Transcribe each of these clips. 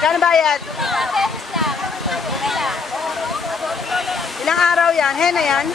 Kano bayad? Ilang araw yan? Hena yan?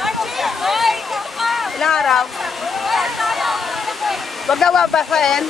Ilang araw? Wag daw babasahin.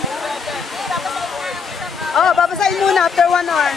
Oh, babasahin muna after one hour.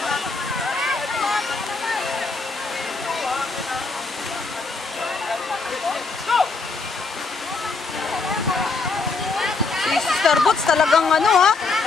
Si Sister Boots talagang ano ha?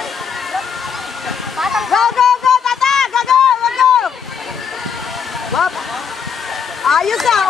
Aí, Zé.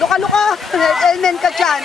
Luka-luka. Amen ka dyan.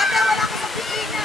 Ate, wala ka sa pisina!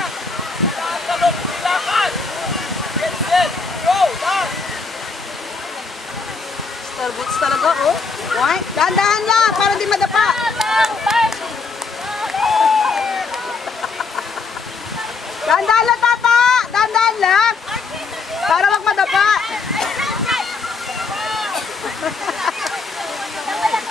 Star boots talaga, oh. Why? Dahan-dahan lang, para di madapa. Dahan-dahan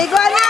Ligo na!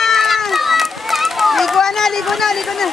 Ligo na, ligo na, ligo na.